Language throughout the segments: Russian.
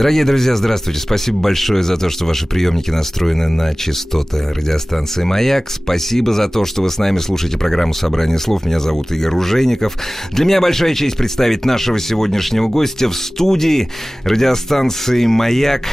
Дорогие друзья, здравствуйте. Спасибо большое за то, что ваши приемники настроены на частоты радиостанции «Маяк». Спасибо за то, что вы с нами слушаете программу «Собрание слов». Меня зовут Игорь Ружейников. Для меня большая честь представить нашего сегодняшнего гостя в студии радиостанции «Маяк».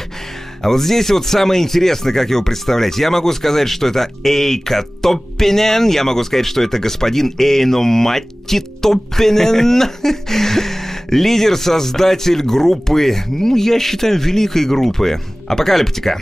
А вот здесь вот самое интересное, как его представлять. Я могу сказать, что это Эйка Топпинен. Я могу сказать, что это господин Эйно Матти Топпинен. Лидер, создатель группы, ну, я считаю, великой группы. Апокалиптика.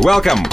Welcome.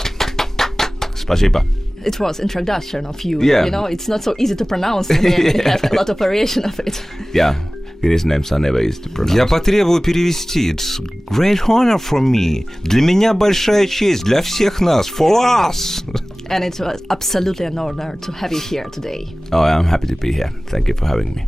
Спасибо. It was introduction of you. Yeah. You know, it's not so easy to pronounce. and you have a lot of variation of it. Yeah, Finnish names are never easy to pronounce. Я потребую перевести. It's great honor for me. Для меня большая честь, для всех нас. For us. And it was absolutely an honor to have you here today. Oh, I'm happy to be here. Thank you for having me.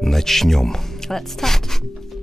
Начнем. Let's start.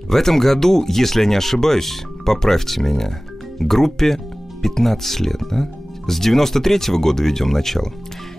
В этом году, если я не ошибаюсь, поправьте меня, группе 15 лет, да? С 93-го года ведем начало.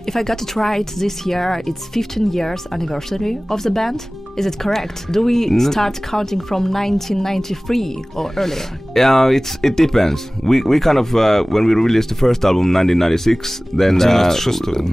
If I got it right, this year it's 15 years anniversary of the band. Is it correct? Do we No. start counting from 1993 or earlier? Yeah, it's it depends. We we kind of uh, when we released the first album, 1996, then uh,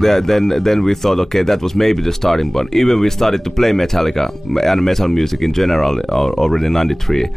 the- then then we thought, okay, that was maybe the starting point. Even we started to play Metallica and metal music in general already in '93.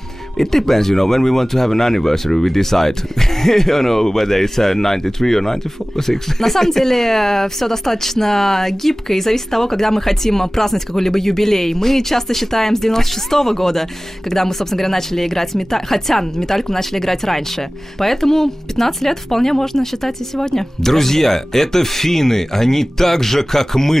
It depends, you know. When we want to have an anniversary, we decide, you know, whether it's uh, '93 or '94 or '6. На самом деле все достаточно гибко и зависит от того, когда мы хотим праздновать какой-либо юбилей. Мы часто считаем с 96 года, когда мы, собственно говоря, начали играть металл, хотя металлику мы начали играть раньше. Поэтому 15 лет вполне можно считать и сегодня. Друзья, это финны. Они так же, как мы,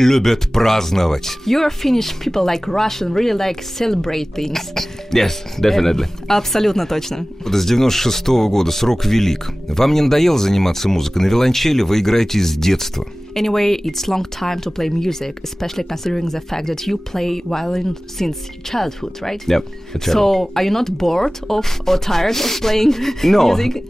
любят праздновать. Your Finnish people like Russian really like celebrate things. yes, definitely. Абсолютно точно. Вот С 96 года срок велик. Вам не надоело заниматься музыкой? На виолончели вы играете с детства. Anyway, it's long time to play music, especially considering the fact that you play violin since childhood, right? Yep. So, are you not bored of or tired of playing no, music?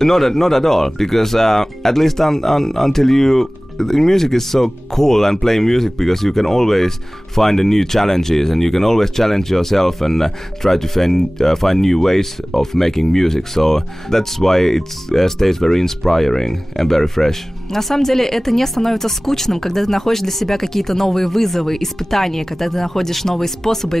not at, not at all. Because uh, at least un, un, until you, music is so cool and playing music because you can always find the new challenges and you can always challenge yourself and uh, try to find uh, find new ways of making music. So that's why it uh, stays very inspiring and very fresh. На самом деле это не становится скучным, когда ты находишь для себя какие-то новые вызовы, испытания, когда ты находишь новые способы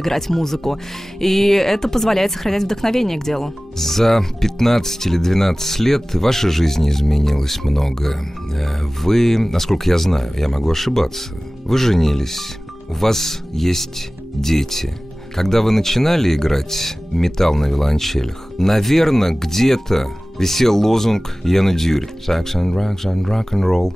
играть музыку. И это позволяет сохранять вдохновение к делу. За 15 или 12 лет в вашей жизни изменилось много. Э, Вы, насколько я знаю, я могу ошибаться, вы женились, у вас есть дети. Когда вы начинали играть металл на виолончелях, наверное, где-то висел лозунг Яна Дюри. Sax and rocks and rock and roll.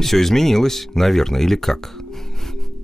Все изменилось, наверное, или как?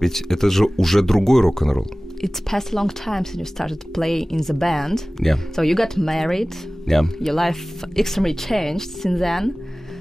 Ведь это же уже другой рок-н-ролл. It's passed a long time since you started to play in the band. Yeah, So you got married, yeah. your life extremely changed since then.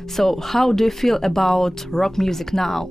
So how do you feel about rock music now?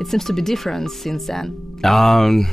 It seems to be different since then. Um,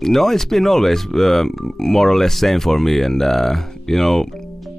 no, it's been always uh, more or less same for me, and uh, you know,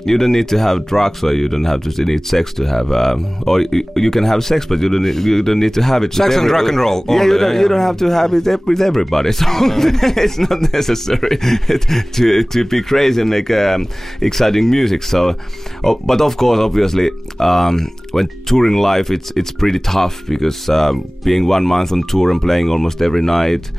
you don't need to have drugs or you don't have to need sex to have, um, or you, you can have sex, but you don't need, you don't need to have it. Sex and rock and roll Yeah, you don't, yeah. you don't have to have it with everybody, so it's not necessary to to be crazy and make um, exciting music. So, oh, but of course, obviously, um, when touring life, it's it's pretty tough because um, being one month on tour and playing almost every night,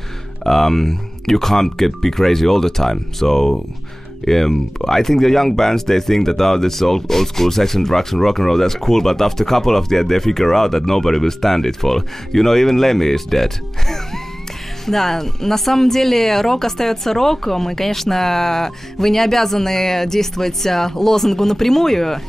um, you can't get be crazy all the time. So. Um, I think the young bands they think that oh this old old school sex and drugs and rock and roll that's cool, but after a couple of that they figure out that nobody will stand it for. You know, even Lemmy is dead. Да, на самом деле рок остается роком, и, конечно, вы не обязаны действовать э, лозунгу напрямую,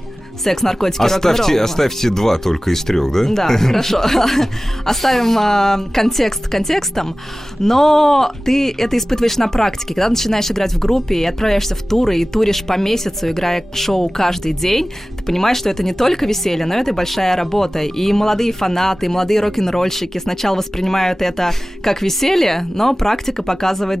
секс, наркотики, Оставьте, рок-н-ролл. оставьте два только из трех, да? Да, хорошо. Оставим а, контекст контекстом, но ты это испытываешь на практике. Когда начинаешь играть в группе и отправляешься в туры, и туришь по месяцу, играя шоу каждый день, ты понимаешь, что это не только веселье, но это и большая работа. И молодые фанаты, и молодые рок-н-ролльщики сначала воспринимают это как веселье, но практика показывает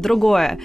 другое.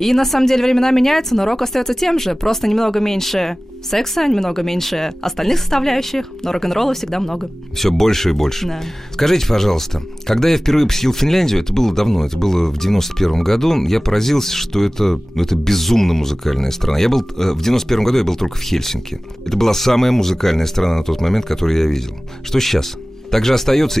И на самом деле времена меняются, но рок остается тем же, просто немного меньше секса, немного меньше остальных составляющих, но рок-н-ролла всегда много. Все больше и больше. Да. Скажите, пожалуйста, когда я впервые посетил Финляндию, это было давно, это было в 91 году, я поразился, что это, ну, это безумно музыкальная страна. Я был, э, в 91 году я был только в Хельсинки. Это была самая музыкальная страна на тот момент, которую я видел. Что сейчас? Также остается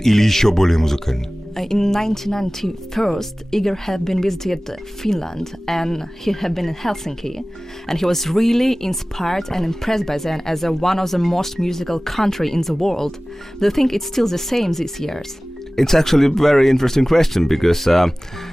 или еще более музыкально? Uh, In 1991, Igor had been visited Finland and he had been in Helsinki, and he was really inspired and impressed by them as a, one of the most musical country in the world. Do you think it's still the same these years? It's actually a very interesting question because uh,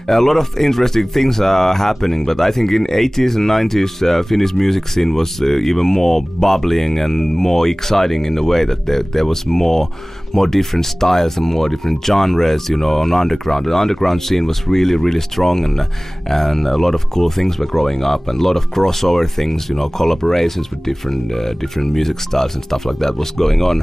a lot of interesting things are happening. But I think in 80s and 90s, uh, Finnish music scene was uh, even more bubbling and more exciting in the way that there, there was more more different styles and more different genres. You know, on underground, the underground scene was really really strong and and a lot of cool things were growing up and a lot of crossover things. You know, collaborations with different uh, different music styles and stuff like that was going on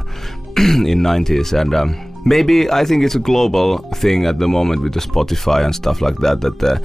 in 90s and. Um, Maybe I think it's a global thing at the moment with the Spotify and stuff like that. That uh,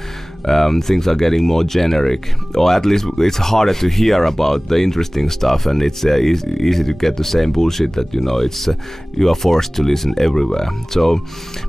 um, things are getting more generic, or at least it's harder to hear about the interesting stuff, and it's uh, easy, easy to get the same bullshit that you know. It's uh, you are forced to listen everywhere. So,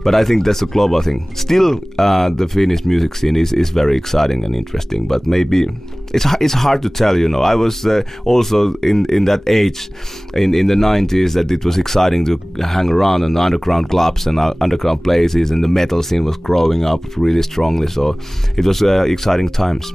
but I think that's a global thing. Still, uh, the Finnish music scene is, is very exciting and interesting, but maybe it's it's hard to tell. You know, I was uh, also in in that age, in in the '90s, that it was exciting to hang around in underground clubs and uh, underground places, and the metal scene was growing up really strongly. So was uh, exciting times.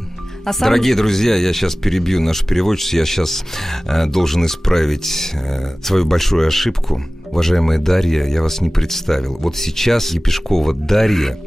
На самом Дорогие друзья, я сейчас перебью нашу переводчицу, я сейчас э, должен исправить э, свою большую ошибку. Уважаемая Дарья, я вас не представил. Вот сейчас Епешкова Дарья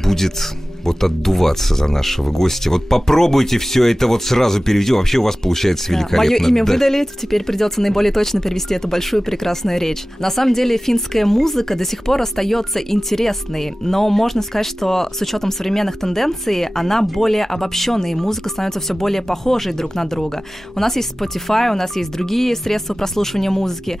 будет вот отдуваться за нашего гостя. Вот попробуйте все это вот сразу переведем. Вообще у вас получается Да, великолепно. Мое имя Да. выдали, теперь придется наиболее точно перевести эту большую прекрасную речь. На самом деле финская музыка до сих пор остается интересной, но можно сказать, что с учетом современных тенденций она более обобщенная, и музыка становится все более похожей друг на друга. У нас есть Spotify, у нас есть другие средства прослушивания музыки,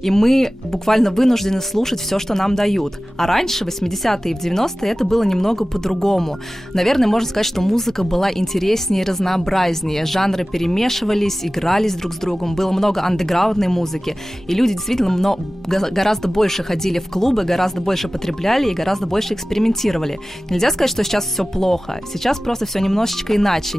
и мы буквально вынуждены слушать все, что нам дают. А раньше, в 80-е и в 90-е, это было немного по-другому. Наверное, можно сказать, что музыка была интереснее и разнообразнее. Жанры перемешивались, игрались друг с другом. Было много андеграундной музыки. И люди действительно мно- га- гораздо больше ходили в клубы, гораздо больше потребляли и гораздо больше экспериментировали. Нельзя сказать, что сейчас все плохо. Сейчас просто все немножечко иначе.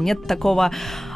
Нет такого,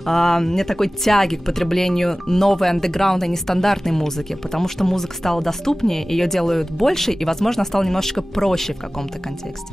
а, нет такой тяги к потреблению новой андеграундной, нестандартной музыки, потому что музыка стала доступнее, ее делают больше, и, возможно, стало немножечко проще в каком-то контексте.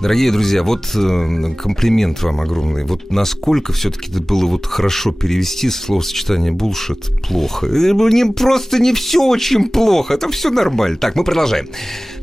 Дорогие друзья, вот э, комплимент вам огромный. Вот насколько все-таки это было вот хорошо перевести словосочетание bullshit плохо. Э, Не, просто не все очень плохо, это все нормально. Так, мы продолжаем.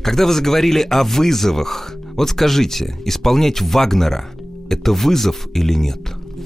Когда вы заговорили о вызовах, вот скажите, исполнять Вагнера – это вызов или нет?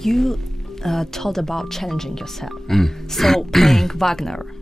You uh, told about challenging yourself. So playing Wagner,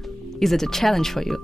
is it a challenge for you?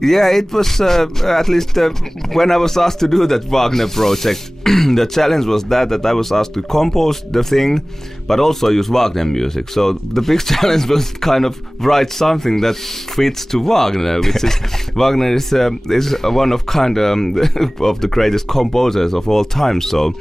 Yeah, it was uh, at least uh, when I was asked to do that Wagner project. the challenge was that that I was asked to compose the thing, but also use Wagner music. So the big challenge was kind of write something that fits to Wagner, which is Wagner is um, is one of kind um, of the greatest composers of all time. So.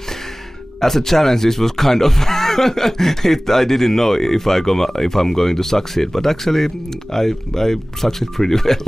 As a challenge, this was kind of. it, I didn't know if I go, if I'm going to succeed, but actually, I I succeed pretty well.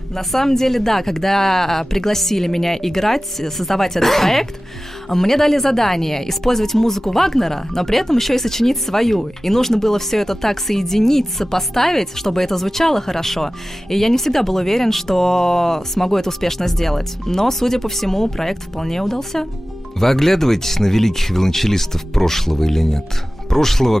На самом деле, да, когда пригласили меня играть, создавать этот проект, мне дали задание использовать музыку Вагнера, но при этом еще и сочинить свою. И нужно было все это так соединить, сопоставить, чтобы это звучало хорошо. И я не всегда был уверен, что смогу это успешно сделать. Но, судя по всему, проект вполне удался. Вы оглядываетесь на великих виолончелистов прошлого или нет? Прошлого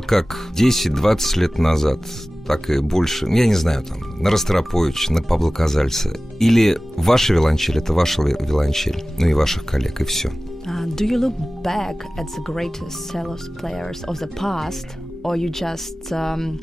как 10-20 лет назад, так и больше. Я не знаю, там, на Ростроповича, на Пабло Казальца. Или ваша виолончель – это ваша ви- виолончель, ну и ваших коллег, и все. Uh, do you look back at the greatest cellos players of the past, or you just um,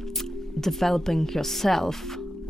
developing yourself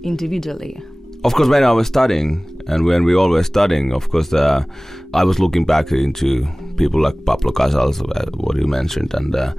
individually? Of course, when I was studying, and when we all were studying, of course, uh, I was looking back into people like Pablo Casals, uh, what you mentioned, and uh,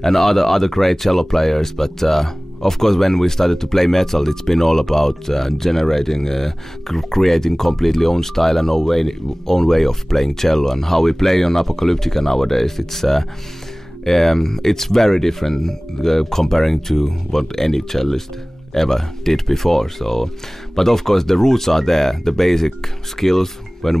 and other other great cello players. But uh, of course, when we started to play metal, it's been all about uh, generating, uh, cr- creating completely own style and own way, own way of playing cello, and how we play on Apocalyptica nowadays. It's um, it's very different comparing to what any cellist ever did before. So, but of course the roots are there, the basic skills. When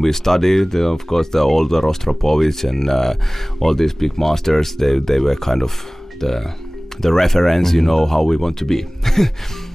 we studied, uh, of course, the, all the Rostropovich and uh, all these big masters, they they were kind of the the reference, mm-hmm. you know, how we want to be.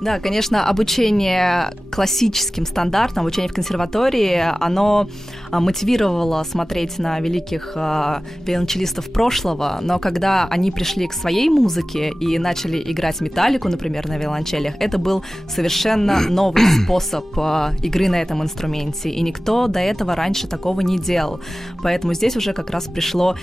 Да, конечно, обучение классическим стандартам, обучение в консерватории, оно а, мотивировало смотреть на великих э, виолончелистов прошлого, но когда они пришли к своей музыке и начали играть металлику, например, на виолончелях, это был совершенно новый способ э, игры на этом инструменте, и никто до этого раньше такого не делал. Поэтому здесь уже как раз пришло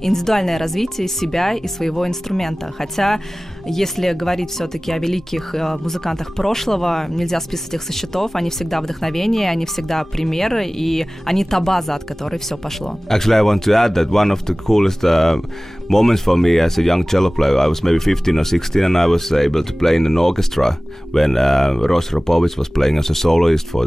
индивидуальное развитие себя и своего инструмента. Хотя, если говорить все-таки о великих э, музыкантах прошлого, нельзя списывать их со счетов, они всегда вдохновение, они всегда примеры, и они та база, от которой все пошло. Actually, I want to add that one of the coolest uh, moments for me as a young cello player, I was maybe 15 or 16, and I was able to play in an orchestra when uh, Rostropovich was playing as a soloist for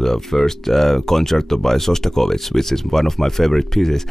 the first uh, concerto by Sostakovich, which is one of my favorite pieces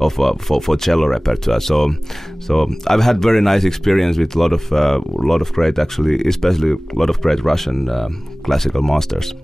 of uh, for for cello repertoire. So, so I've had very nice experience with a lot of uh, lot of great, actually, especially a lot of great Russian um, classical masters.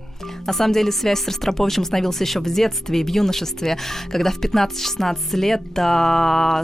На самом деле связь с Ростроповичем установилась еще в детстве, в юношестве, когда в 15-16 лет,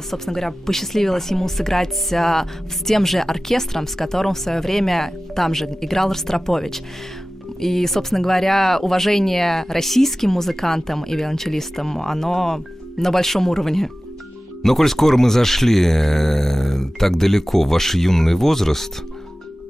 собственно говоря, посчастливилось ему сыграть с тем же оркестром, с которым в свое время там же играл Ростропович. И, собственно говоря, уважение российским музыкантам и виолончелистам, оно на большом уровне. Но коль скоро мы зашли э, так далеко в ваш юный возраст,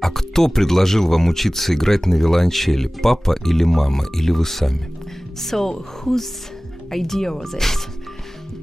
а кто предложил вам учиться играть на виолончели? Папа или мама? Или вы сами? So, whose idea was it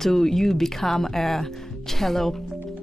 to you become a cello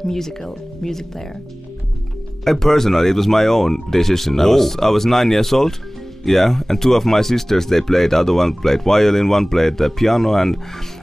musical music player? I personally, it was my own decision. I was I was nine years old. Yeah, and two of my sisters they played. Other one played violin, one played the piano, and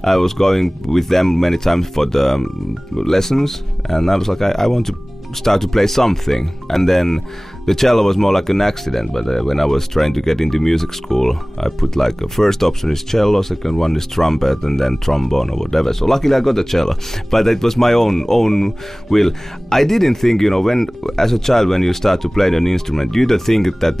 I was going with them many times for the um, lessons. And I was like, I, I want to start to play something. And then the cello was more like an accident. But uh, when I was trying to get into music school, I put like a first option is cello, second one is trumpet, and then trombone or whatever. So luckily I got the cello, but it was my own own will. I didn't think, you know, when as a child when you start to play an instrument, you don't think that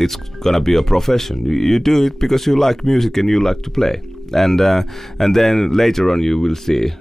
it's gonna be a profession. You, you do it because you like music and you like to play, and uh, and then later on you will see.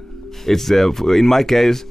It's uh, in my case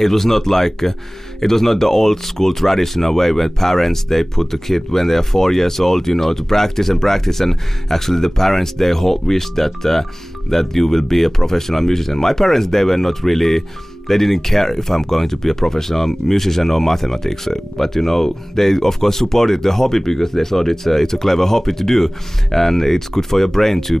it was not like uh, it was not the old school traditional way where parents they put the kid when they're four years old you know to practice and practice and actually the parents they hope wish that uh, that you will be a professional musician my parents they were not really they didn't care if I'm going to be a professional musician or mathematics. Uh, but you know, they of course supported the hobby because they thought it's a, it's a clever hobby to do, and it's good for your brain to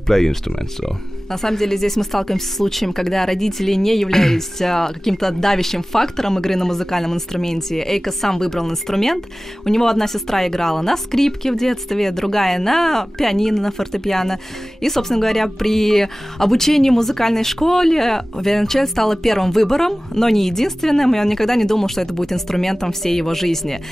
play instruments. So. На самом деле здесь мы сталкиваемся с случаем, когда родители не являлись а, каким-то давящим фактором игры на музыкальном инструменте. Эйка сам выбрал инструмент. У него одна сестра играла на скрипке в детстве, другая на пианино, на фортепиано. И, собственно говоря, при обучении в музыкальной школе виолончель стала первым выбором, но не единственным, и он никогда не думал, что это будет инструментом всей его жизни.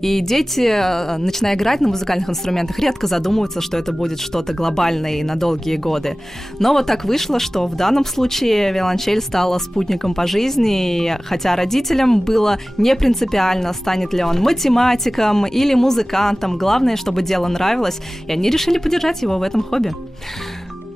И дети, а, начиная играть на музыкальных инструментах, редко задумываются, что это будет что-то глобальное и на долгие годы. Но вот так вышло, что в данном случае виолончель стала спутником по жизни, хотя родителям было не принципиально, станет ли он математиком или музыкантом, главное, чтобы дело нравилось, и они решили поддержать его в этом хобби.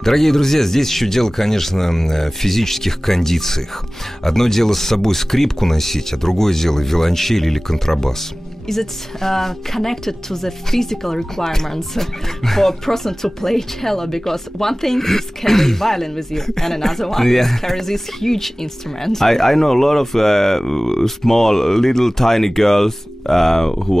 Дорогие друзья, здесь еще дело, конечно, в физических кондициях. Одно дело с собой скрипку носить, а другое дело виолончель или контрабас. Is it uh, connected to the physical requirements for a person to play cello? Because one thing is carry violin with you, and another one yeah. is carry this huge instrument. I, I know a lot of uh, small, little, tiny girls uh, who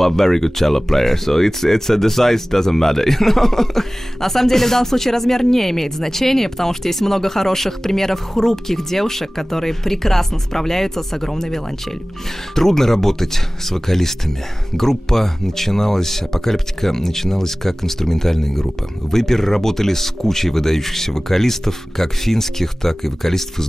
are very good cello players. So it's it's uh, the size doesn't matter, you know. На самом деле в данном случае размер не имеет значения, потому что есть много хороших примеров хрупких девушек, которые прекрасно справляются с огромной виолончелью. Трудно работать с вокалистами. Группа начиналась, апокалиптика начиналась как инструментальная группа. Вы переработали с кучей выдающихся вокалистов, как финских, так и вокалистов из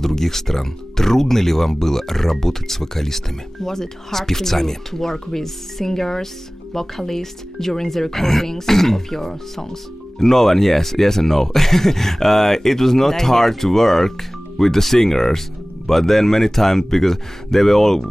других стран. Трудно ли вам было работать с вокалистами? Was it С hard певцами. to, you to work with singers, vocalists during the recordings of your songs? No and yes, yes and no. uh, it was not David. hard to work with the singers, but then many times because they were all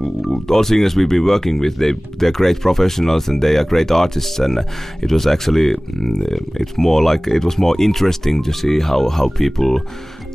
all singers we've been working with, they they're great professionals and they are great artists, and uh, it was actually mm, it's more like it was more interesting to see how how people.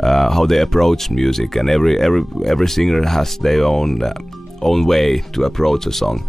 uh, how they approach music, and every every every singer has their own uh, own way to approach a song.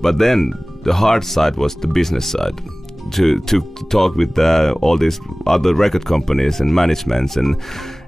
But then the hard side was the business side. To to, to talk with uh, all these other record companies and managements and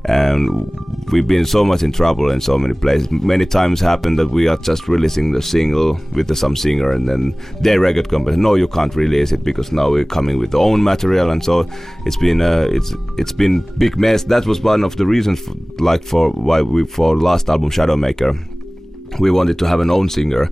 and we've been so much in trouble in so many places. Many times happened that we are just releasing the single with some singer and then their record company, no, you can't release it because now we're coming with own material and so it's been a it's it's been big mess. That was one of the reasons, for, like for why we for last album Shadowmaker, we wanted to have an own singer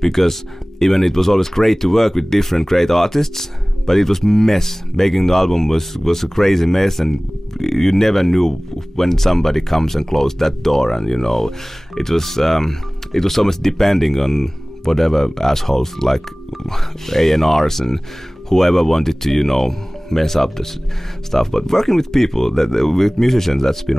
because even it was always great to work with different great artists but it was mess making the album was was a crazy mess and you never knew when somebody comes and close that door and you know it was um, it was so much depending on whatever assholes like A&Rs and whoever wanted to you know mess up this stuff. But working with people that with musicians that's been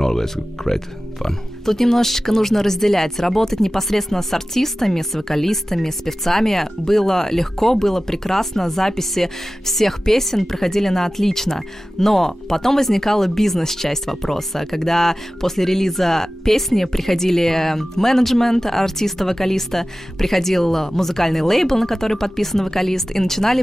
always great fun Тут немножечко нужно разделять. Работать непосредственно с артистами, с вокалистами, с певцами было легко, было прекрасно. Записи всех песен проходили на отлично. Но потом возникала бизнес-часть вопроса, когда после релиза песни приходили менеджмент артиста-вокалиста, приходил музыкальный лейбл, на который подписан вокалист, и начинали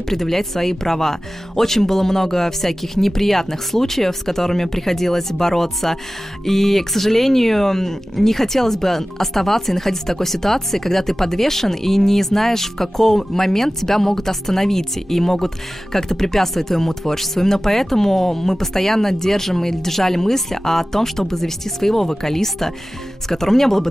предъявлять свои права. Очень было много всяких неприятных случаев, с которыми приходилось бороться. И, к сожалению, не хотелось бы оставаться и находиться в такой ситуации, когда ты подвешен и не знаешь, в какой момент тебя могут остановить и могут как-то препятствовать твоему творчеству. Именно поэтому мы постоянно держим и держали мысли о том, чтобы завести своего вокалиста, с которым не было бы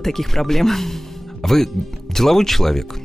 таких проблем. А вы деловой человек?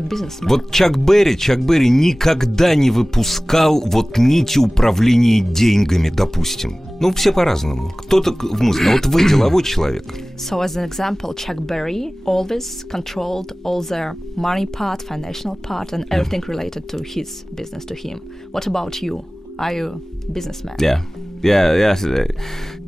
Businessman? Вот Чак Берри, Чак Берри никогда не выпускал вот нити управления деньгами, допустим. Ну, все по-разному. Кто-то в музыке. А вот вы деловой человек. So, as an example, Chuck Berry always controlled all the money part, financial part, and everything related to his business, to him. What about you? Are you a businessman? Yeah, yeah, yes. uh,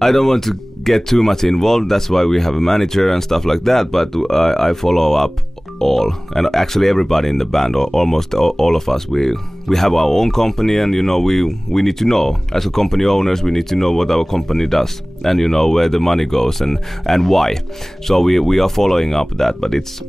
I don't want to get too much involved. That's why we have a manager and stuff like that. But I, I follow up all, and actually everybody in the band, or almost all, of us, we we have our own company, and you know we we need to know. As a company owners, we need to know what our company does, and you know where the money goes and and why. So we we are following up that, but it's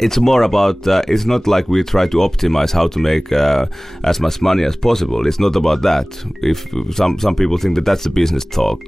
it's more about uh, it's not like we try to optimize how to make uh, as much money as possible. It's not about that. If some some people think that that's the business talk.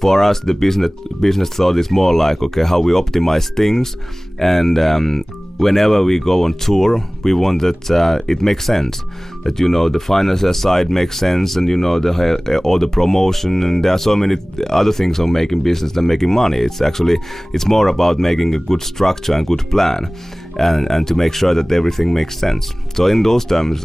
For us the business business thought is more like okay how we optimize things and um, whenever we go on tour we want that uh, it makes sense. That you know the financial side makes sense and you know the uh, all the promotion and there are so many other things on making business than making money. It's actually it's more about making a good structure and good plan and, and to make sure that everything makes sense. So in those terms,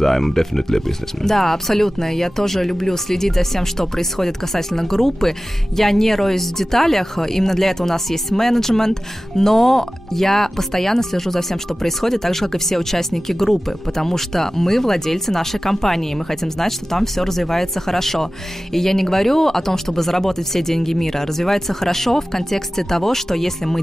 I'm definitely a businessman. Да, абсолютно. Я тоже люблю следить за всем, что происходит касательно группы. Я не роюсь в деталях, именно для этого у нас есть менеджмент, но я постоянно слежу за всем, что происходит, так же, как и все участники группы, потому что мы владельцы нашей компании, и мы хотим знать, что там все развивается хорошо. И я не говорю о том, чтобы заработать все деньги мира. Развивается хорошо в контексте того, что если мы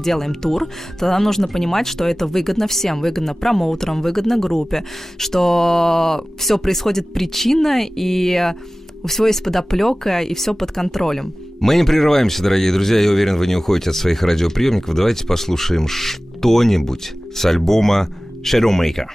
делаем тур, то нам нужно понимать, что это выгодно всем всем, выгодно промоутерам, выгодно группе, что все происходит причинно, и у всего есть подоплека, и все под контролем. Мы не прерываемся, дорогие друзья. Я уверен, вы не уходите от своих радиоприемников. Давайте послушаем что-нибудь с альбома Shadowmaker.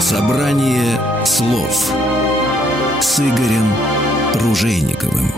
Собрание слов с Игорем Ружейниковым.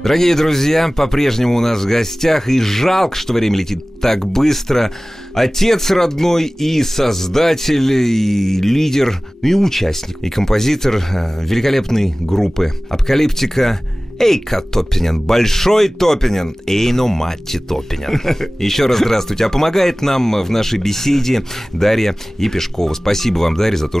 Дорогие друзья, по-прежнему у нас в гостях, и жалко, что время летит так быстро. Отец родной и создатель, и лидер, и участник, и композитор э, великолепной группы «Апокалиптика» Эйка Топинин, Большой Топинин, Эйно Матти Топинин. Еще раз здравствуйте. А помогает нам в нашей беседе Дарья Епешкова. Спасибо вам, Дарья, за то,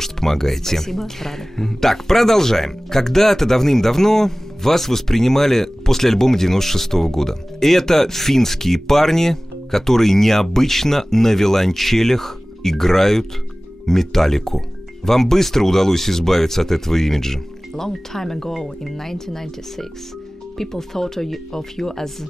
что помогаете. Спасибо, рада. Так, продолжаем. Когда-то давным-давно вас воспринимали после альбома 96 -го года. Это финские парни, которые необычно на виолончелях играют металлику. Вам быстро удалось избавиться от этого имиджа? Long time ago, in 1996, people thought of you, of you as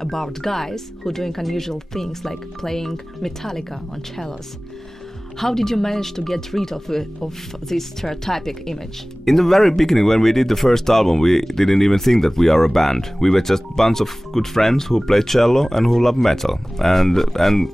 about guys who doing unusual things like playing Metallica on cellos. How did you manage to get rid of, of this stereotypic image? In the very beginning, when we did the first album, we didn't even think that we are a band. We were just a bunch of good friends who play cello and who love metal. And and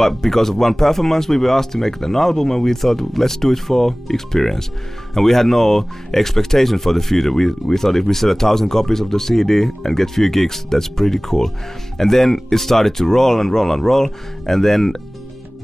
but because of one performance, we were asked to make an album, and we thought, let's do it for experience. And we had no expectation for the future. We we thought if we sell a thousand copies of the CD and get few gigs, that's pretty cool. And then it started to roll and roll and roll, and then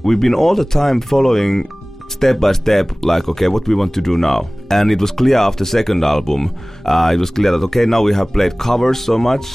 we've been all the time following step by step like okay what we want to do now and it was clear after second album uh, it was clear that okay now we have played covers so much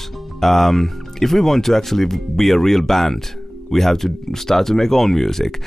um, if we want to actually be a real band we have to start to make own music.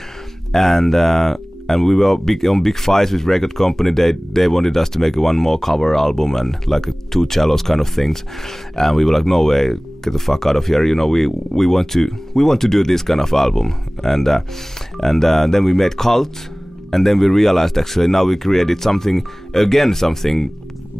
And uh, and we were big on big fights with record company. They they wanted us to make one more cover album and like two cellos kind of things. And we were like no way get the fuck out of here. You know we we want to we want to do this kind of album. And uh, and uh, then we made cult. And then we realized actually now we created something again something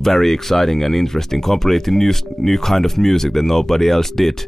very exciting and interesting completely new new kind of music that nobody else did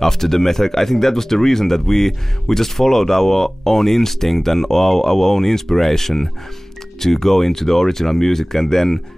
after the metal i think that was the reason that we we just followed our own instinct and our, our own inspiration to go into the original music. And then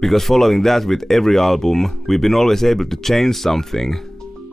because following that with every album we've been always able to change something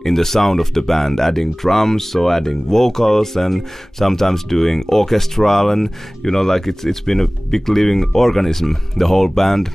in the sound of the band adding drums or adding vocals and sometimes doing orchestral and you know like it's it's been a big living organism the whole band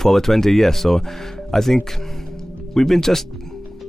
for over 20 years. So i think we've been just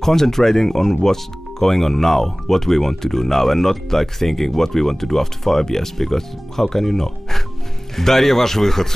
concentrating on what's going on now what we want to do now and not like thinking what we want to do after five years because how can you know Дарья, ваш выход.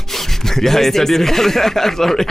Yeah, Я it's a здесь. difficult- sorry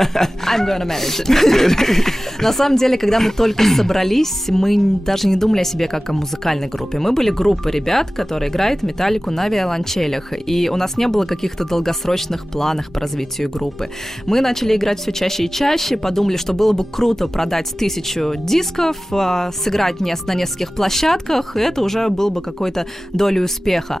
I'm gonna manage it. На самом деле, когда мы только собрались, мы даже не думали о себе как о музыкальной группе. Мы были группой ребят, которые играют металлику на виолончелях, и у нас не было каких-то долгосрочных планов по развитию группы. Мы начали играть все чаще и чаще, подумали, что было бы круто продать тысячу дисков, а, сыграть не- на нескольких площадках, и это уже был бы какой-то долей успеха.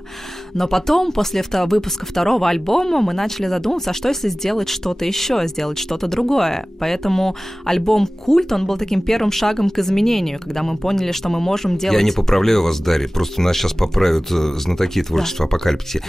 Но потом, после выпуска второго альбома, мы начали задумываться, а что если сделать что-то еще, сделать что-то другое. Поэтому альбом «Культ», он был таким первым шагом к изменению, когда мы поняли, что мы можем делать... Я не поправляю вас, Дарья, просто нас сейчас поправят э, знатоки творчества апокалипсиси.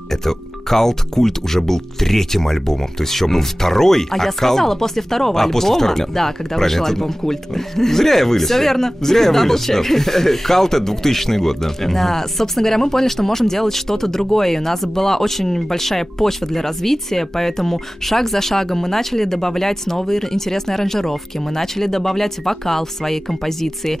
Это Калт Культ уже был третьим альбомом, то есть еще был второй, А я Cult- сказала после второго А, после альбома, второго. да, когда Правильно, вышел это- альбом «Культ». Зря я вылез. Всё верно. Зря я вылез. Калт это 2000 год, да. Да, собственно говоря, мы поняли, что можем делать что-то другое. И у нас была очень большая почва для развития, поэтому шаг за шагом мы начали добавлять новые интересные аранжировки, мы начали добавлять вокал в своей композиции.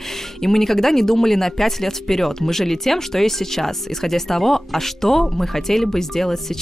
И мы никогда не думали на пять лет вперед. Мы жили тем, что есть сейчас, исходя из того, а что мы хотели бы сделать сейчас.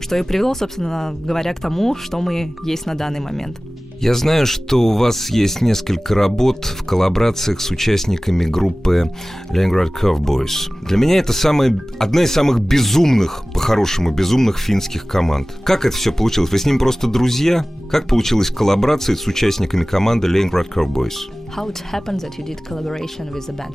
Что и привело, собственно говоря, к тому, что мы есть на данный момент. Я знаю, что у вас есть несколько работ в коллаборациях с участниками группы Leningrad Cowboys. Для меня это самая, одна из самых безумных, по-хорошему, безумных финских команд. Как это все получилось? Вы с ним просто друзья? Как получилась коллаборация с участниками команды Leningrad Cowboys? How it happened that you did collaboration with the band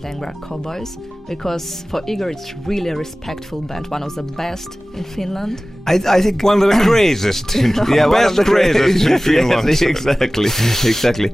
Leningrad Cowboys? Because for Igor, it's really a respectful band, one of the best in Finland. I, I think One of the craziest, in, yeah, one best of the craziest in Finland. Yes, exactly, exactly.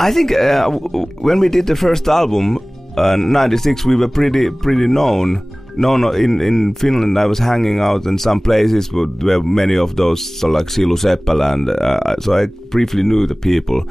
I think uh, w- w- when we did the first album, uh, '96, we were pretty pretty known. Known in in Finland, I was hanging out in some places where, where many of those, so like Silu Seppälä, and uh, so I briefly knew the people.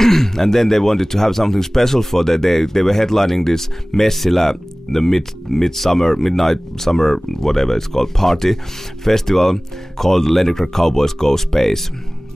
and then they wanted to have something special for that. They they were headlining this Messila, the mid midsummer midnight summer whatever it's called party festival called Leningrad Cowboys Go Space.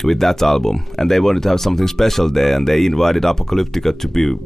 with that album, and they wanted to have something special there, and they invited Apocalyptica to be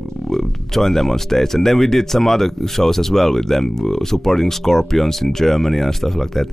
join them on stage, and then we did some other shows as well with them, supporting Scorpions in Germany and stuff like that.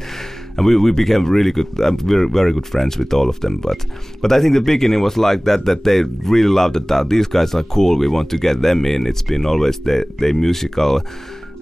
And we, we became really good, um, very very good friends with all of them. But but I think the beginning was like that that they really loved it. That these guys are cool. We want to get them in. It's been always the the musical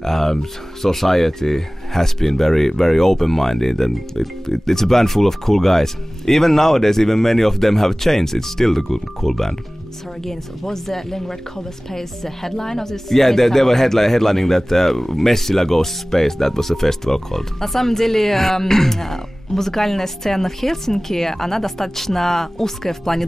um, society has been very very open minded, and it, it, it's a band full of cool guys. Even nowadays, even many of them have changed. It's still a good cool band. Sorry again. So was the Leningrad Cover Space the headline of this? Yeah, they, they were headline, headlining that uh, Messila Goes Space. That was the festival called. На самом деле эм, э, музыкальная сцена в Хельсинки, она достаточно узкая в плане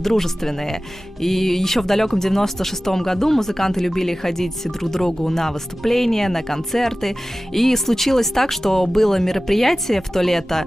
дружественная. И еще в далеком 96-м году музыканты любили ходить друг к другу на выступления, на концерты. И случилось так, что было мероприятие в то лето,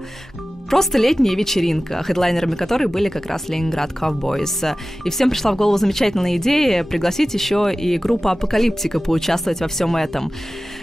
Просто летняя вечеринка, хедлайнерами которой были как раз Ленинград Cowboys. И всем пришла в голову замечательная идея пригласить еще и группу Апокалиптика поучаствовать во всем этом.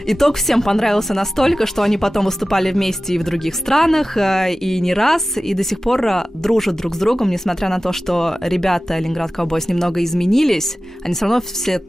Итог всем понравился настолько, что они потом выступали вместе и в других странах, э, и не раз, и до сих пор э, дружат друг с другом, несмотря на то, что ребята Ленинград Cowboys немного изменились, они все равно все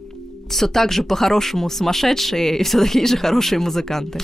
все так же по-хорошему сумасшедшие и все такие же хорошие музыканты.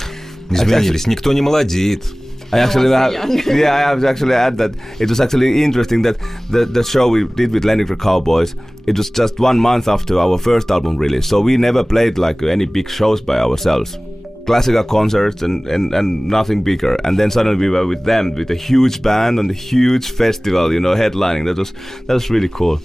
Изменились. Никто не молодеет. I actually have, yeah, I have to actually add that. It was actually interesting that the the show we did with Leningrad Cowboys, it was just one month after our first album release, so we never played like any big shows by ourselves Classical concerts and, and, and nothing bigger. And then suddenly we were with them with a huge band on a huge festival, you know, headlining. That was that was really cool.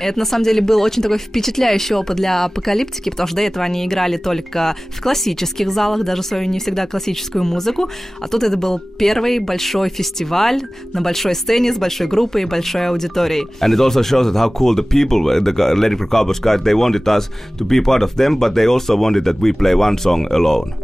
Это на самом деле был очень такой впечатляющий опыт для апокалиптики, потому что до этого они играли только в классических залах, даже свою не всегда классическую музыку. А тут это был первый большой фестиваль на большой сцене с большой группой и большой аудиторией. And it also shows that how cool the people were. The gu- Leningrad Cowboys guys, they wanted us to be part of them, but they also wanted that we play one song alone du-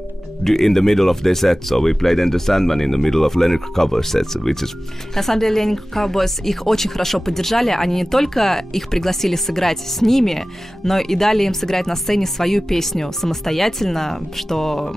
In the middle of their set. So we played Enter Sandman in the middle of Leningrad Cowboys sets, which is На самом деле, Ленинг Cowboys их очень хорошо поддержали. Они не только их пригласили сыграть с ними, но и дали им сыграть на сцене свою песню самостоятельно, что,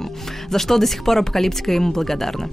за что до сих пор апокалиптика им благодарна.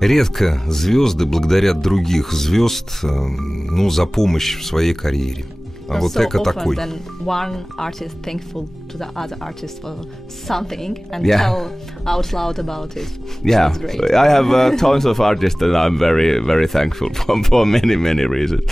Редко звезды благодарят других звезд э, ну, за помощь в своей карьере. А вот so Эко often такой. then one artist thankful to the other artist for something and Yeah. tell out loud about it. Yeah, Sounds great. I have uh, tons of artists that I'm very, very thankful for, for many, many reasons.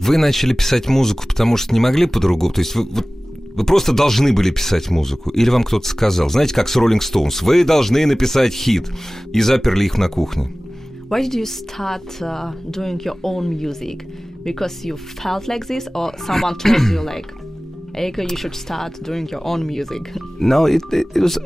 Вы начали писать музыку, потому что не могли по-другому? То есть вы, вот вы просто должны были писать музыку? Или вам кто-то сказал? Знаете, как с Rolling Stones. Вы должны написать хит. И заперли их на кухне. Why did you start uh, doing your own music? Because you felt like this, or someone told you like, Eika, you should start doing your own music? No, it, it, it was.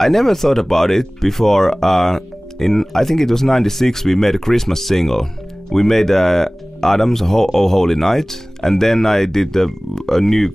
I never thought about it before. Uh, in I think it was '96, we made a Christmas single. We made uh, Adam's Ho- "Oh Holy Night," and then I did a, a new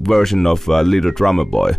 version of uh, "Little Drummer Boy."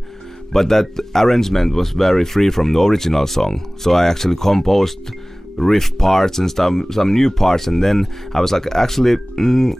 But that arrangement was very free from the original song, so I actually composed riff parts and some some new parts, and then I was like, actually, mm,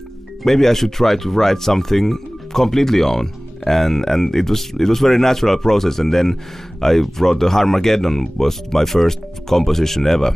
maybe I should try to write something completely on. And and it was it was very natural process. And then I wrote the Harmageddon was my first composition ever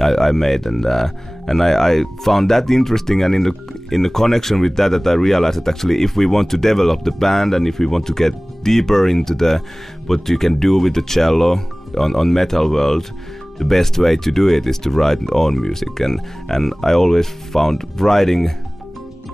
I, I made. And uh, and I, I found that interesting and in the in the connection with that that I realized that actually if we want to develop the band and if we want to get deeper into the what you can do with the cello on, on metal world the best way to do it is to write own music and and I always found writing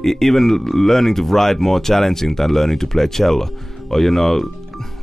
e- even learning to write more challenging than learning to play cello. Or you know,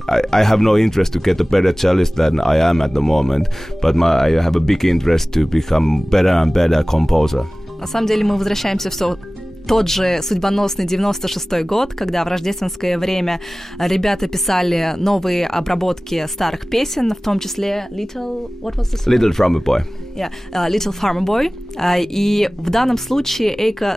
I, I have no interest to get a better cellist than I am at the moment, but my, I have a big interest to become better and better composer. На самом деле мы возвращаемся все тот же судьбоносный 96-й год, когда в рождественское время ребята писали новые обработки старых песен, в том числе Little... What was song? Little drummer boy. Yeah, uh, Little Farmer Boy. А, И в данном случае Эйка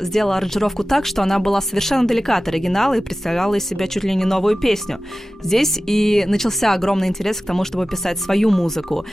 сделала аранжировку так, что она была совершенно далека от оригинала и представляла из себя чуть ли не новую песню. Здесь и начался огромный интерес к тому, чтобы писать свою музыку.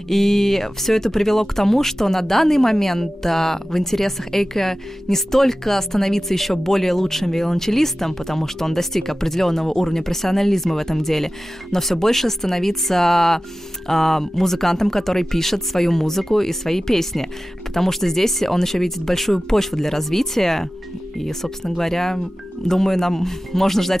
И все это привело к тому, что на данный момент а, в интересах Эйка не столько становиться еще более лучшим виолончелистом, потому что он достиг определенного уровня профессионализма в этом деле, но все больше становиться а, музыкантом, который пишет свою музыку и и свои песни, потому что здесь он еще видит большую почву для развития, и, собственно говоря, думаю, нам можно ждать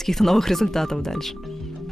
каких-то новых результатов дальше.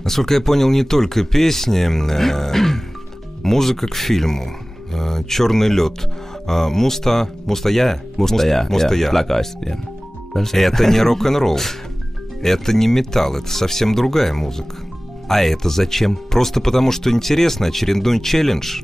Насколько я понял, не только песни, э, музыка к фильму, э, черный лед, э, муста, мустая, Мустая. мустая. Это не рок-н-ролл, это не металл, это совсем другая музыка. А это зачем? Просто потому, что интересно, очередной челлендж.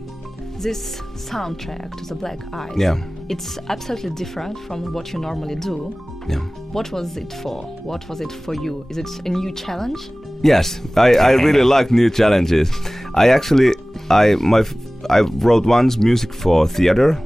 This soundtrack to the Black Eyes, Yeah. it's absolutely different from what you normally do. Yeah. What was it for? What was it for you? Is it a new challenge? Yes, I, I really like new challenges. I actually I my f- I wrote once music for theater.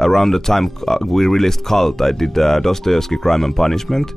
Around the time uh, we released Cult, I did uh, Dostoevsky Crime and Punishment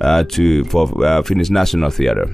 uh, to for uh, Finnish National Theatre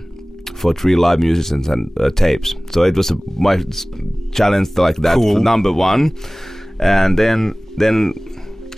for three live musicians and uh, tapes. So it was a, my s- challenge like that, Cool. number one. And then then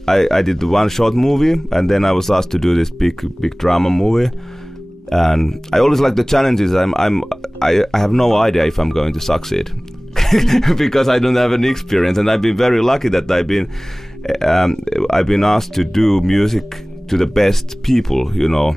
I, I did one short movie, and then I was asked to do this big big drama movie and I always like the challenges. I'm I'm I, I have no idea if I'm going to succeed because I don't have any experience, and I've been very lucky that I've been um, I've been asked to do music to the best people. You know,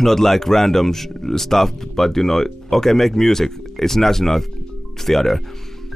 not like random sh- stuff, but you know, okay, make music. It's national theater.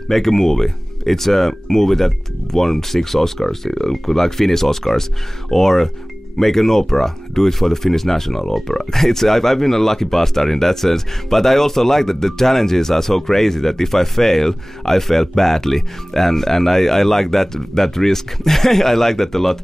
Make a movie. It's a movie that won six Oscars, uh, like Finnish Oscars, or make an opera. Do it for the Finnish National Opera. It's I've, I've been a lucky bastard in that sense. But I also like that the challenges are so crazy that if I fail, I fail badly, and and I, I like that that risk. I like that a lot.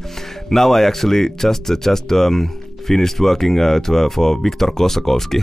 Now I actually just uh, just um, finished working uh, to, uh, for Viktor Kosakowski,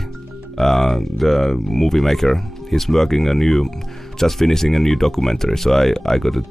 uh, the movie maker. He's working a new, just finishing a new documentary. So I, I got a,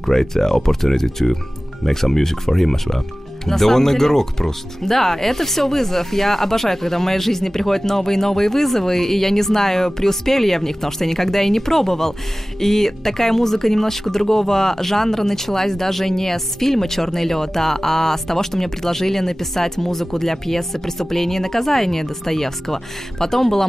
great uh, opportunity to make some music for him as well. На да он деле- игрок просто. Да, это все вызов. Я обожаю, когда в моей жизни приходят новые и новые вызовы, и я не знаю, преуспею ли я в них, потому что я никогда и не пробовал. И такая музыка немножечко другого жанра началась даже не с фильма Черный лед, а, а с того, что мне предложили написать музыку для пьесы Преступление и наказание Достоевского. Потом была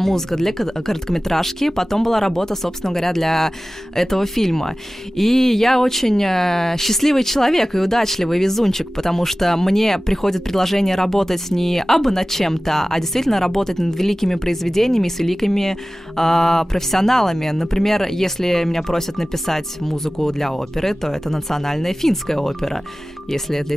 музыка для ко- короткометражки, потом была работа, собственно говоря, для этого фильма. И я очень э, счастливый человек и удачливый везунчик, потому что мне приходит предложение работать не абы над чем-то, а действительно работать над великими произведениями с великими а, профессионалами. Например, если меня просят написать музыку для оперы, то это национальная финская опера. Если для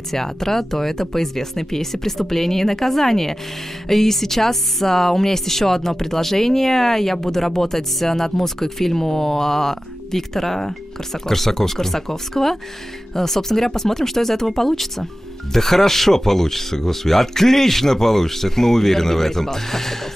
театра, то это по известной пьесе «Преступление и наказание». И сейчас а, у меня есть еще одно предложение. Я буду работать над музыкой к фильму а, Виктора Корсаков- Корсаковского. Корсаковского. Э, Собственно говоря, посмотрим, что из этого получится. Да хорошо получится, господи. Отлично получится, это мы уверены в этом.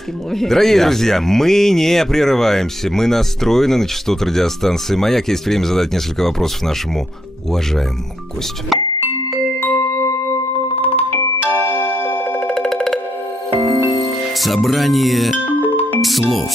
Дорогие Да. друзья, мы не прерываемся, мы настроены на частоту радиостанции «Маяк». Есть время задать несколько вопросов нашему уважаемому гостю. Собрание слов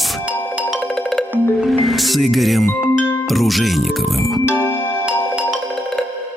с Игорем Ружейниковым.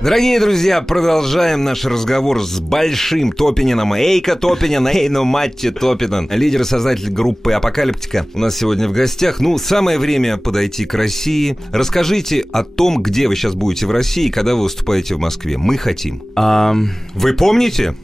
Дорогие друзья, продолжаем наш разговор с большим Топинином. Эйка Топинин, Эйно Матти Топинин, лидер и создатель группы «Апокалиптика». У нас сегодня в гостях. Ну, самое время подойти к России. Расскажите о том, где вы сейчас будете в России и когда вы выступаете в Москве. Мы хотим. Um, Вы помните?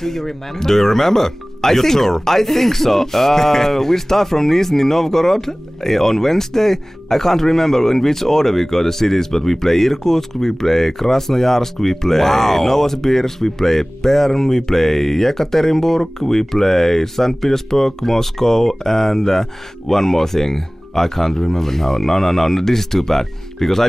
Do you remember? Do you remember? I Your think tour. I think so. Uh, we start from Nizhny Novgorod uh, on Wednesday. I can't remember in which order we go the cities, but we play Irkutsk, we play Krasnoyarsk, we play Wow. Novosibirsk, we play Perm, we play Yekaterinburg, we play St. Petersburg, Moscow, and uh, one more thing. I can't remember now. No, no, no. This is too bad because I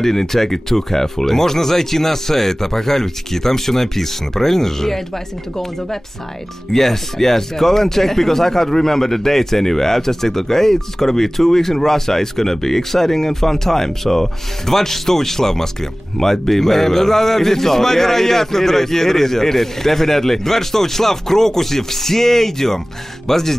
didn't check it too carefully. Можно зайти на сайт Апокалиптики, там все написано, правильно We are же? advising to go on the website. Yes, yes. Go and check because I can't remember the dates anyway. I've just checked. Okay, it's gonna be two weeks in Russia. It's gonna be exciting and fun time. So 26 числа в Москве. might be very well. весьма Yeah, it is, вероятно, it is, дорогие it is, друзья. it is, Definitely. 26 числа в Крокусе все идем. Вас здесь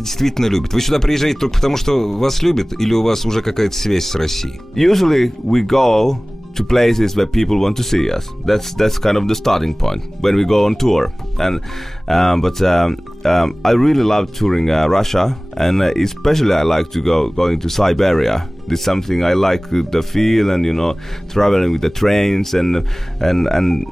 действительно любят. Вы сюда приезжаете только потому, что вас любят, или у вас уже какая-то связь с Россией? Usually we go to places where people want to see us. That's that's kind of the starting point when we go on tour. And um, but um, um, I really love touring uh, Russia, and uh, especially I like to go going to Siberia. It's something I like uh, the feel, and you know, traveling with the trains, and and and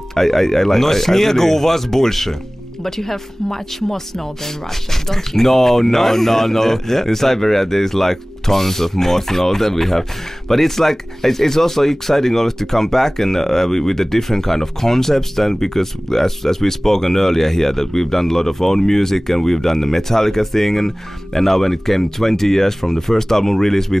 I I, I like. Но I, I снега really- у вас больше. But you have much more snow than Russia, don't you? No, no, no, no. Yeah. In Siberia, there's like tons of more snow than we have. But it's like it's, it's also exciting always to come back and uh, with, with a different kind of concepts. Then because as as we've spoken earlier here, that we've done a lot of own music and we've done the Metallica thing, and and now when it came 20 years from the first album release, we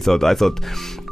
thought I thought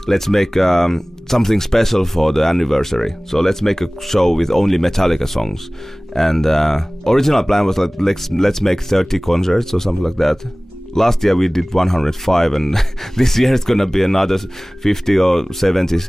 let's make. Um, Something special for the anniversary, so let's make a show with only Metallica songs. And uh, original plan was like let's let's make 30 concerts or something like that last year we did 105 and this year it's gonna be another 50 or 70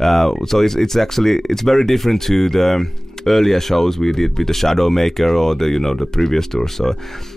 uh, so it's, it's actually it's very different to the earlier shows we did with the shadow maker or the you know the previous tour. So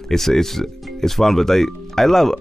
it's it's it's fun but i i love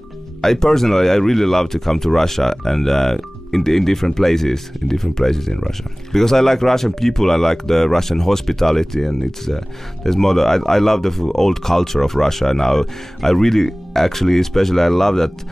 i personally i really love to come to russia and uh, in, in different places in different places in russia. Because i like russian people i like the russian hospitality and it's uh, there's more I, I love the old culture of russia now. I really actually especially i love that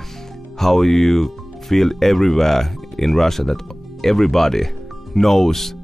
how you feel everywhere in russia that everybody knows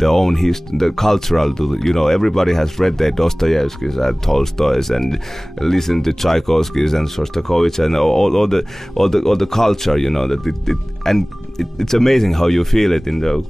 their own history, the cultural, you know, everybody has read their Dostoevsky's and Tolstoy's and listened to Tchaikovsky's and Shostakovich and all, all the all the all the culture, you know, that it, it and it, it's amazing how you feel it in the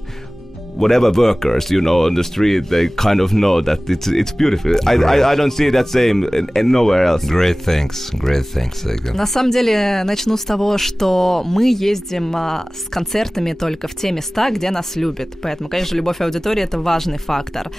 whatever workers you know on the street they kind of know that it's it's beautiful I, I, I don't see that same nowhere else Great thanks, great thanks, Игорь. На самом деле, начну с того, что мы ездим а, с концертами только в те места, где нас любят. Поэтому, конечно, любовь аудитории — это важный фактор.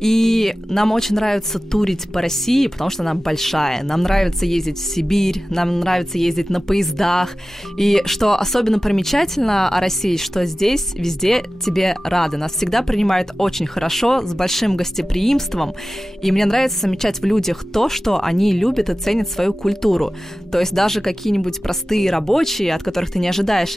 И нам очень нравится турить по России, потому что она большая. Нам нравится ездить в Сибирь, нам нравится ездить на поездах. И что особенно примечательно о России, что здесь везде тебе рады. Нас всегда принимают очень хорошо, с большим гостеприимством. И мне нравится замечать в людях то, что они любят и ценят свою культуру. То есть даже какие-нибудь простые рабочие, от которых ты не ожидаешь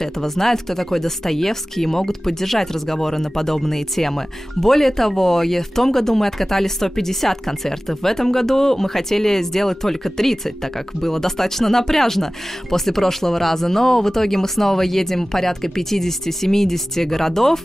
этого, знают, кто такой Достоевский, и могут поддержать разговоры на подобные темы. Более того, в том году мы откатали 150 концертов. В этом году мы хотели сделать только 30, так как было достаточно напряжно после прошлого раза. Но в итоге мы снова едем порядка 50-70 городов.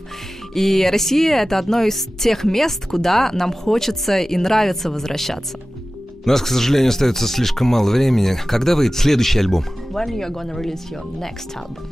И Россия — это одно из тех мест, куда нам хочется и нравится возвращаться. У нас, к сожалению, остается слишком мало времени. Когда выйдет следующий альбом? When you are gonna release your next album?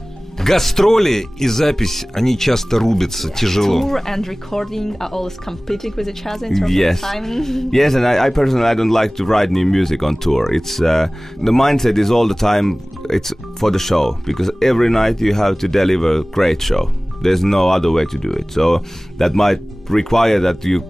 Гастроли и запись, они часто рубятся, тяжело. Tour and recording are always competing with each other in terms Yes. of time. Yes, and I, I personally I don't like to write new music on tour. It's uh, the mindset is all the time it's for the show because every night you have to deliver a great show. There's no other way to do it. So that might require that you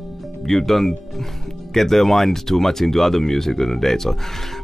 you don't get their mind too much into other music on the day. So,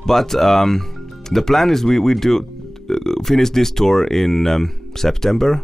but um, the plan is we we do uh, finish this tour in um, September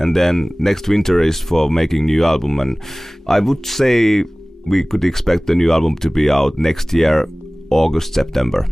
and then next winter is for making new album and i would say we could expect the new album to be out next year august september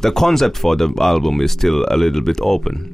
the concept for the album is still a little bit open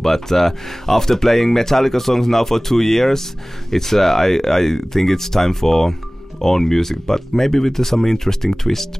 but uh, after playing metallica songs now for two years it's uh, I, I think it's time for own music but maybe with some interesting twist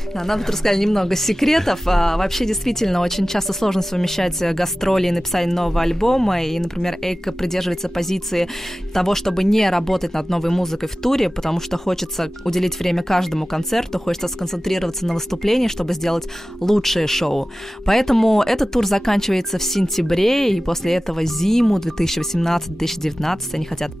Да, нам тут рассказали немного секретов. А, вообще, действительно, очень часто сложно совмещать э, гастроли и написание нового альбома. И, например, Эйка придерживается позиции того, чтобы не работать над новой музыкой в туре, потому что хочется уделить время каждому концерту, хочется сконцентрироваться на выступлении, чтобы сделать лучшее шоу. Поэтому этот тур заканчивается в сентябре, и после этого зиму 2018-2019 они хотят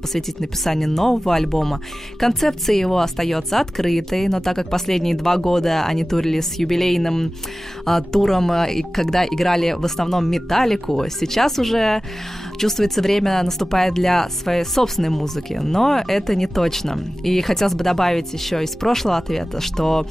посвятить написанию нового альбома. Концепция его остается открытой, но так как последние два года они турили с юбилейным а, туром, а, и когда играли в основном металлику, сейчас уже чувствуется время наступает для своей собственной музыки, но это не точно. И хотелось бы добавить еще из прошлого ответа, что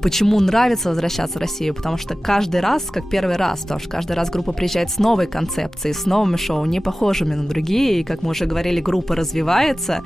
почему нравится возвращаться в Россию, потому что каждый раз, как первый раз, потому что каждый раз группа приезжает с новой концепцией, с новыми шоу, не похожими на другие, и, как мы уже говорили, группа развивается,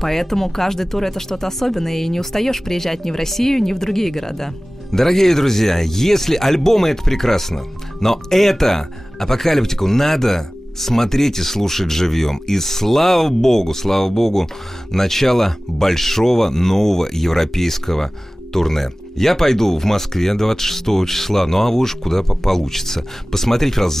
поэтому каждый тур это что-то особенное, и не устаешь приезжать ни в Россию, ни в другие города. Дорогие друзья, если альбомы это прекрасно, но это апокалиптику надо смотреть и слушать живьем. И слава богу, слава богу, начало большого нового европейского турне. Я пойду в Москве 26 числа, ну а вы уж куда получится. Посмотрите, пожалуйста,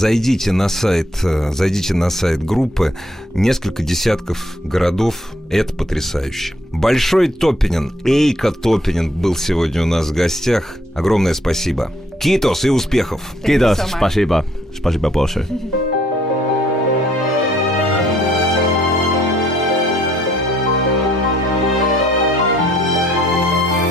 зайдите на сайт, э, зайдите на сайт группы, несколько десятков городов, это потрясающе. Большой Топинин, Эйка Топинин был сегодня у нас в гостях. Огромное спасибо. Китос и успехов. Китос, спасибо. Спасибо большое.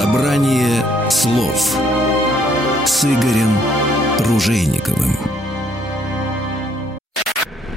Собрание слов с Игорем Ружейниковым.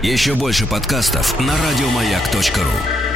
Еще больше подкастов на радиомаяк.ру